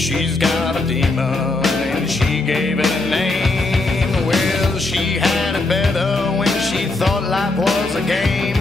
She's got a demon and she gave it a name. Well, she had it better when she thought life was a game.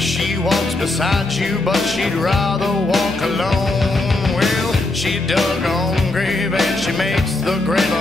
She walks beside you, but she'd rather walk alone. Well, she dug her own grave and she makes the grave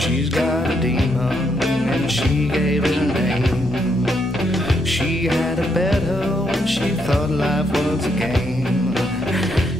She's got a demon, and she gave it a name. She had it better when she thought life was a game.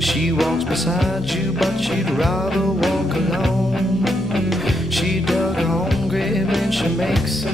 She walks beside you, but she'd rather walk alone. She dug her own grave and she makes